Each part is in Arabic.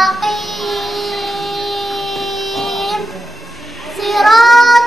المستقيم صراط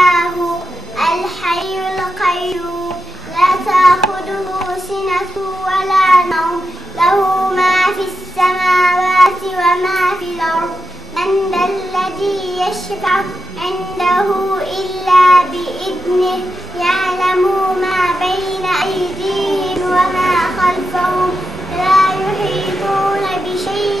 يشفع عنده إلا بإذنه. يعلم ما بين أيديهم وما خلفهم. لا يحيطون بشيء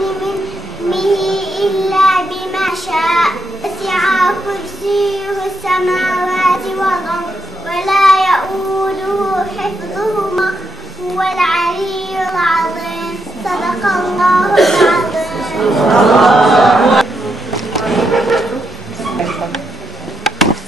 من علمه إلا بما شاء. وسع كرسيه السماوات والأرض ولا يؤوده حفظهما. هو العلي العظيم. صدق الله العظيم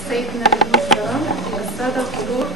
سيدنا المحترم السادة الحضور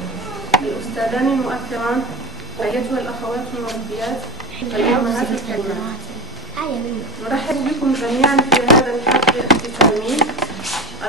الأستاذان المؤثران أيتها الأخوات المربيات الأمهات الكريمات نرحب بكم جميعا في هذا الحفل الاختتامي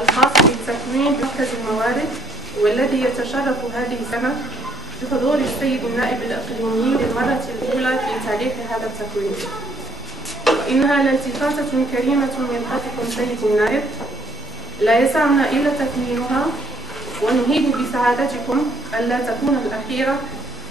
الخاص بتكوين مركز الموارد والذي يتشرف هذه السنة بحضور السيد النائب الإقليمي للمرة الأولى في تاريخ هذا التكوين. وإنها لالتفاتة كريمة من طرفكم سيد النائب. لا يسعنا إلا تكميلها ونهيب بسعادتكم ألا تكون الأخيرة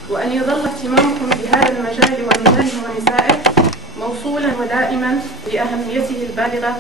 وأن يظل اهتمامكم بهذا المجال ورجاله ونسائه موصولا ودائما لأهميته البالغة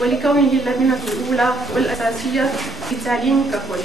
ولكونه اللبنة الأولى والأساسية في التعليم ككل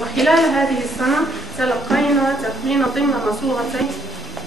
وخلال هذه السنة تلقينا تكوين ضمن مصوغتين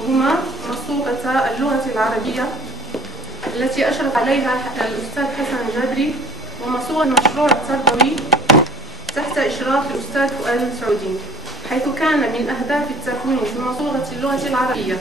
هما مصوغة اللغة العربية التي أشرف عليها الأستاذ حسن جابري ومصوغ المشروع التربوي تحت إشراف الأستاذ فؤاد السعودي حيث كان من أهداف التكوين في مصوغة اللغة العربية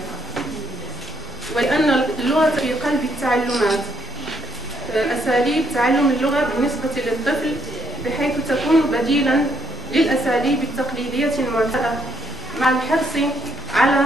ولأن اللغة في قلب التعلمات أساليب تعلم اللغة بالنسبة للطفل بحيث تكون بديلا للأساليب التقليدية المعتادة مع الحرص على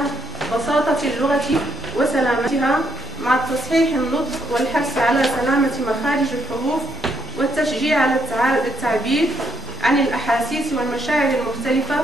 بساطة اللغة وسلامتها مع تصحيح النطق والحرص على سلامة مخارج الحروف والتشجيع على التعبير عن الأحاسيس والمشاعر المختلفة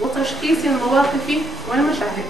وتشخيص المواقف والمشاعر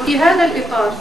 وفي هذا الإطار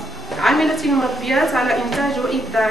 عملت المربيات على إنتاج وإبداع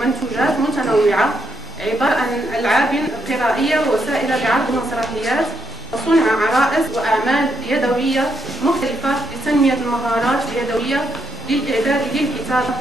منتوجات متنوعة عبارة عن ألعاب قرائية ووسائل لعرض مسرحيات وصنع عرائس وأعمال يدوية مختلفة لتنمية المهارات اليدوية للإعداد للكتابة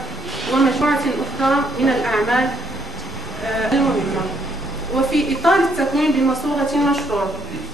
ومجموعة أخرى من الأعمال المهمة. وفي إطار التكوين بمصوغة المشروع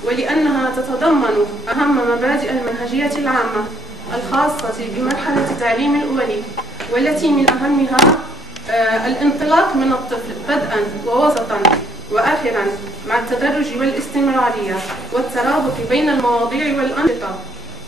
ولأنها تتضمن أهم مبادئ المنهجية العامة الخاصة بمرحلة التعليم الأولي والتي من أهمها الانطلاق من الطفل بدءا ووسطا وآخرا مع التدرج والاستمرارية والترابط بين المواضيع والأنشطة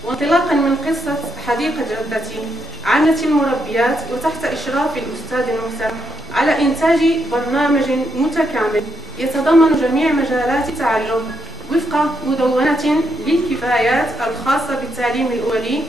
وانطلاقا من قصة حديقة جدتي عانت المربيات وتحت إشراف الأستاذ المحترم على إنتاج برنامج متكامل. يتضمن جميع مجالات التعلم وفق مدونة للكفايات الخاصة بالتعليم الأولي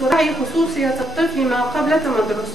تراعي خصوصية الطفل ما قبل تمدرس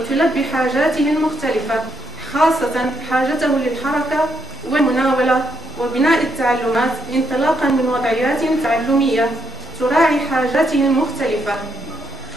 وتلبي حاجاته المختلفة خاصة حاجته للحركة والمناولة وبناء التعلمات انطلاقا من وضعيات تعلمية تراعي حاجاته المختلفة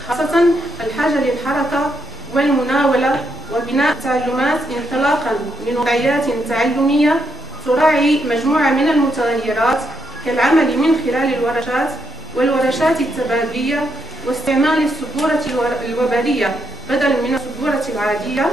خاصة الحاجة للحركة والمناولة وبناء التعلمات انطلاقا من وضعيات تعلمية تراعي مجموعة من المتغيرات كالعمل من خلال الورشات والورشات التبادلية واستعمال السبورة الوبرية بدلا من السبورة العادية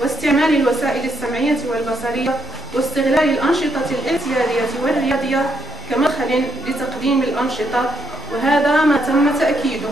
واستعمال الوسائل السمعية والبصرية واستغلال الأنشطة الاعتيادية والرياضية كمدخل لتقديم الأنشطة وهذا ما تم تأكيده.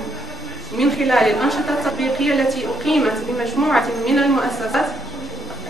من خلال الأنشطة التطبيقية التي أقيمت بمجموعة من المؤسسات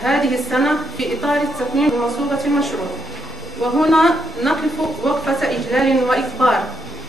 هذه السنة في إطار التكوين بمصوبة المشروع. وهنا نقف وقفة إجلال وإخبار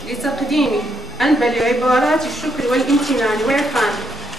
لتقديم أنبل عبارات الشكر والامتنان والعرفان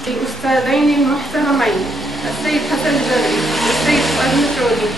للأستاذين المحترمين السيد حسن الجبري والسيد فؤاد المسعودي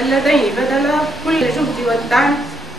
اللذين بذلا كل الجهد والدعم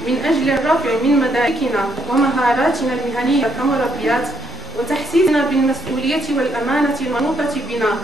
من أجل الرفع من مداركنا ومهاراتنا المهنية كمربيات وتحسيسنا بالمسؤولية والأمانة المنوطة بنا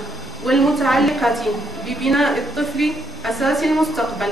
والمتعلقة ببناء الطفل أساس المستقبل.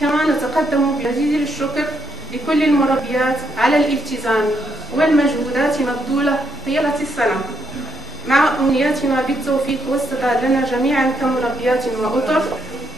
كما نتقدم بجزيل الشكر لكل المربيات على الالتزام والمجهودات المبذولة طيلة السنة. مع أمنياتنا بالتوفيق والسداد لنا جميعا كمربيات وأطر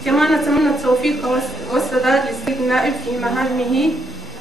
كما نتمنى التوفيق والسداد للسيد النائب في مهامه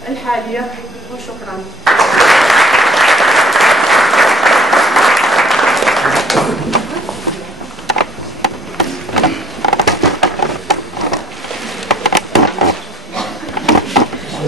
الحالية. وشكرا.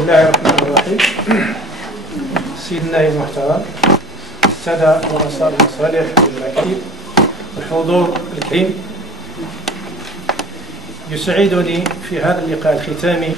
الله الرحمن الرحيم سيدنا المحترم السادة ورؤساء المصالح والمكاتب الحضور الكريم. يسعدني في هذا اللقاء الختامي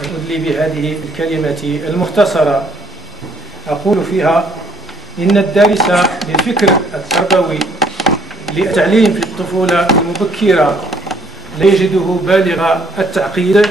أن أدلي بهذه الكلمة المختصرة. أقول فيها إن الدارس للفكر التربوي للتعليم في الطفولة المبكرة لا يجده بالغ التعقيد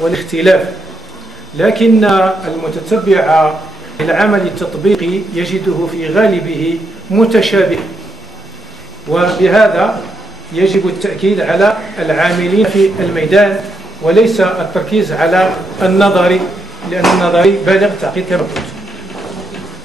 والاختلاف. لكن المتتبع للعمل التطبيقي يجده في غالبه متشابه. وبهذا يجب التأكيد على العاملين في الميدان وليس التركيز على النظر لأن النظري بالغ تعقيد كما قلت.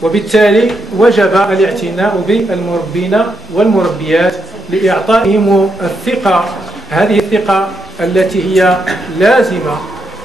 وبالتالي وجب الاعتناء بالمربين والمربيات لإعطائهم الثقة هذه الثقة التي هي لازمة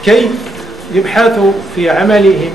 كي يبحثوا في عملهم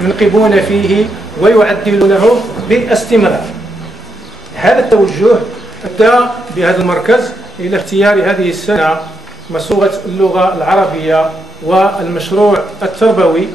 وينقبون فيه ويعدلونه باستمرار. هذا التوجه أدى بهذا المركز إلى اختيار هذه السنة مصوغة اللغة العربية والمشروع التربوي.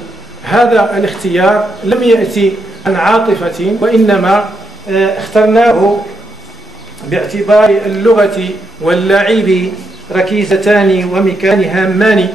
هذا الاختيار لم يأتي عن عاطفة وإنما آه، اخترناه باعتبار اللغة واللعب ركيزتان ومكان هامان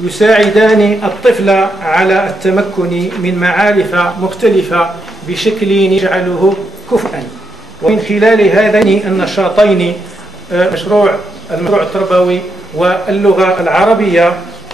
يساعدان الطفل على التمكن من معارف مختلفة بشكل يجعله كفءا ومن خلال هذين النشاطين آه، مشروع المشروع التربوي واللغة العربية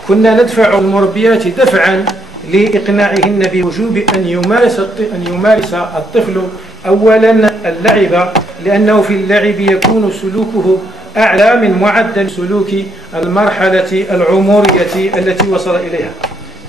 كنا ندفع المربيات دفعا لإقناعهن بوجوب أن يمارس أن يمارس الطفل أولا اللعب لأنه في اللعب يكون سلوكه أعلى من معدل سلوك المرحلة العمرية التي وصل إليها.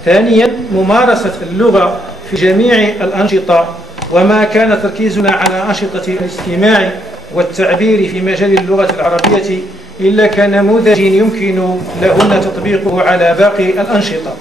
ثانيا ممارسة اللغة في جميع الأنشطة وما كان تركيزنا على أنشطة الاستماع والتعبير في مجال اللغة العربية إلا كنموذج يمكن لهن تطبيقه على باقي الأنشطة.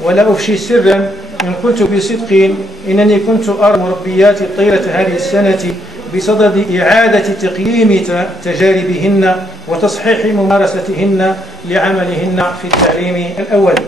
ولا أفشي سرا إن قلت بصدق إنني كنت أرى مربيات طيلة هذه السنة بصدد إعادة تقييم تجاربهن وتصحيح ممارستهن لعملهن في التعليم الأولي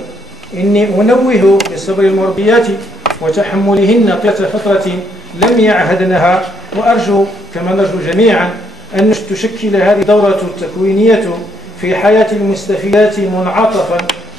إني أنوه بصبر المربيات وتحملهن طيلة فترة لم يعهدنها وأرجو كما نرجو جميعا أن تشكل هذه الدورة التكوينية في حياة المستفيدات منعطفا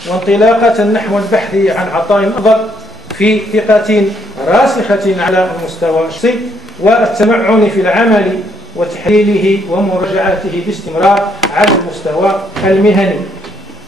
وانطلاقة نحو البحث عن عطاء أفضل في ثقة راسخة على المستوى الشخصي والتمعن في العمل وتحليله ومراجعته باستمرار على المستوى المهني.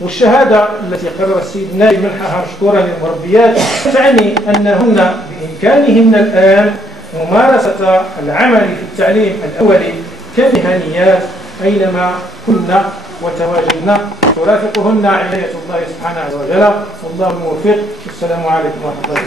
والشهادة التي قرر السيد النائب منحها مشكورا للمربيات تعني أنهن بإمكانهن الآن ممارسة العمل في التعليم الأولي كمهنيات أينما كنا وتواجدنا ترافقهن عناية الله سبحانه وتعالى. والله الموفق والسلام عليكم ورحمة الله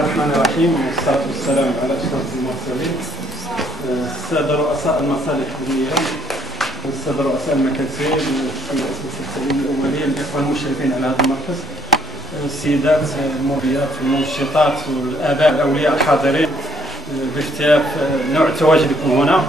الرحمن الرحيم والصلاة والسلام على أشرف المرسلين. السادة رؤساء المصالح الدينية والسادة رؤساء المكاتب المسلسلين الأولية الإخوان المشرفين على هذا المركز. السيدات المربيات والمنشطات والآباء الأولياء الحاضرين باختلاف نوع تواجدكم هنا.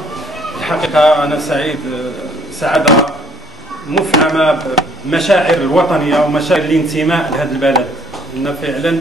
الحقيقة أنا سعيد سعادة مفعمة بمشاعر الوطنية ومشاعر الانتماء لهذا البلد. إن فعلا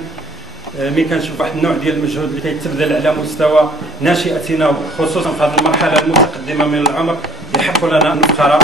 ملي كنشوف واحد النوع ديال المجهود اللي كيتبذل على مستوى ناشئتنا خصوصا في هذه المرحلة المتقدمة من العمر يحق لنا أن نفخر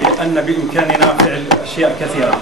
بأن بإمكاننا فعل أشياء كثيرة.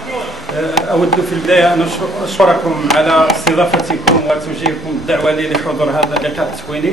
أه، أود في البداية أن أشكركم على استضافتكم وتوجيهكم الدعوة لي لحضور هذا اللقاء التكويني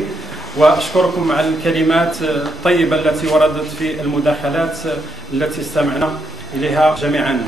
وأشكركم على الكلمات الطيبة التي وردت في المداخلات التي استمعنا إليها جميعا.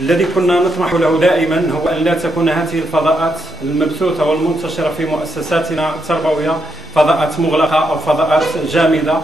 الذي كنا نطمح له دائما هو أن لا تكون هذه الفضاءات المبثوثة والمنتشرة في مؤسساتنا التربوية فضاءات مغلقة أو فضاءات جامدة.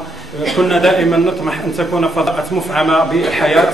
كنا دائما نطمح أن تكون فضاءات مفعمة بالحياة.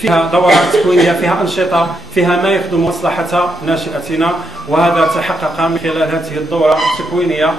فيها دورات تكوينيه فيها أنشطة فيها ما يخدم مصلحة ناشئتنا وهذا تحقق من خلال هذه الدورة التكوينيه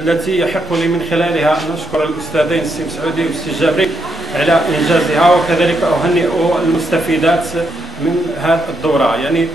التي يحق لي من خلالها أن أشكر الأستاذين السي مسعودي والسي جابري على إنجازها وكذلك أهنئ المستفيدات من هذه الدورة. يعني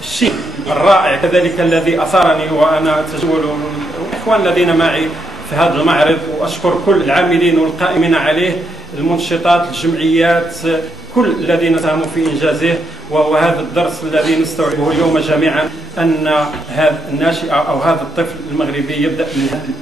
الشيء الرائع كذلك الذي اثرني وأنا أتجول الإخوان الذين معي في هذا المعرض وأشكر كل العاملين والقائمين عليه المنشطات الجمعيات كل الذين ساهموا في إنجازه. وهو هذا الدرس الذي نستوعبه اليوم جميعا أن هذا الناشئه أو هذا الطفل المغربي يبدأ من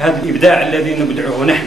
هذا الإبداع الذي نبدعه نحن.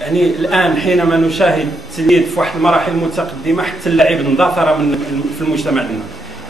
يعني الآن حينما نشاهد تلميذ في واحد المراحل المتقدمة حتى اللعب اندثر من في المجتمع ديالنا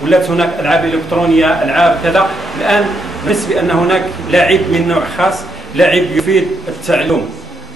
ولات هناك ألعاب إلكترونية ألعاب كذا. الآن نحس بأن هناك لاعب من نوع خاص لاعب يفيد التعلم.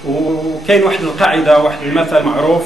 وكاين واحد القاعدة واحد المثل معروف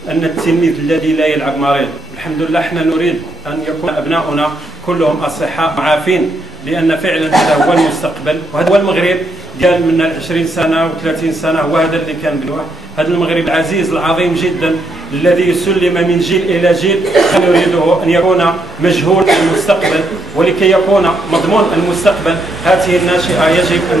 أن التلميذ الذي لا يلعب مريض. الحمد لله إحنا نريد أن يكون أبناؤنا كلهم أصحاء معافين لأن فعلا هذا هو المستقبل وهذا هو المغرب. قال من 20 سنة و30 سنة هو هذا اللي كان بنوه هذا المغرب العزيز العظيم جدا الذي سلم من جيل إلى جيل. نريده أن يكون مجهول المستقبل؟ ولكي يكون مضمون المستقبل هذه الناشئة يجب أن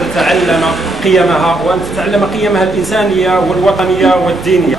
تتعلم قيمها وأن تتعلم قيمها الإنسانية والوطنية والدينية.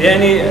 يعني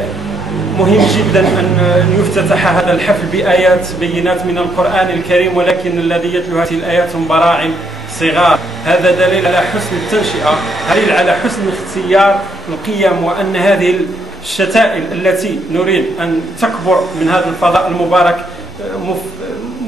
مهم جدا أن يفتتح هذا الحفل بآيات بينات من القرآن الكريم ولكن الذي يتلو هذه الآيات براعم صغار. هذا دليل على حسن التنشئة دليل على حسن اختيار القيم وأن هذه الشتائل التي نريد أن تكبر من هذا الفضاء المبارك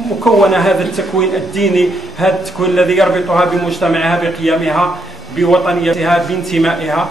مكونة هذا التكوين الديني هذا التكوين الذي يربطها بمجتمعها بقيمها بوطنيتها بانتمائها.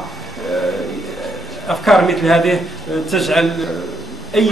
أفكار مثل هذه تجعل أي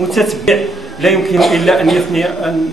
متتبع لا يمكن إلا أن يثني أن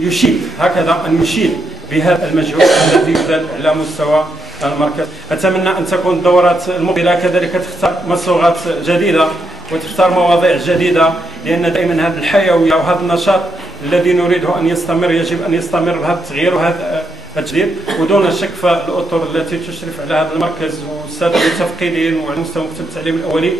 يشيد هكذا أن يشيد بهذا المجهود الذي يبذل على مستوى المركز. أتمنى أن تكون الدورات المقبلة كذلك تختار مصوغات جديدة وتختار مواضيع جديدة لأن دائما هذه الحيويه وهذا النشاط الذي نريده أن يستمر يجب أن يستمر بهذا التغيير وهذا التجديد. ودون شك فالأطر التي تشرف على هذا المركز والسادة المتفقدين وعلى مستوى مكتب التعليم الأولي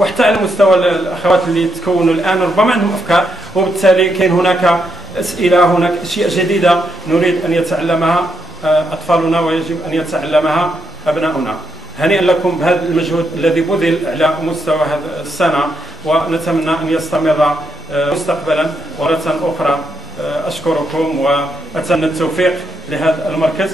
وحتى على مستوى الأخوات اللي تكونوا الآن ربما عندهم أفكار وبالتالي كاين هناك اسئله هناك أشياء جديدة نريد أن يتعلمها آه، أطفالنا ويجب أن يتعلمها أبناؤنا. هنيئا لكم بهذا المجهود الذي بذل على مستوى هذه السنة ونتمنى أن يستمر آه، مستقبلا مرة أخرى. آه، أشكركم وأتمنى التوفيق لهذا المركز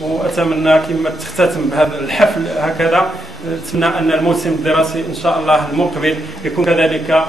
وأتمنى كما تختتم بهذا الحفل هكذا. نتمنى أن الموسم الدراسي إن شاء الله المقبل يكون كذلك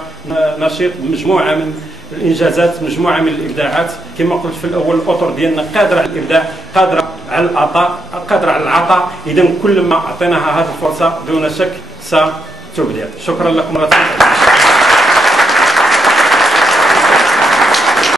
نشيط مجموعة من الإنجازات مجموعة من الإبداعات. كما قلت في الأول الأطر ديالنا قادرة على الإبداع قادرة على العطاء قادرة على العطاء. اذا كل ما أعطيناها هذه الفرصة دون شك ستبدع. شكرا لكم.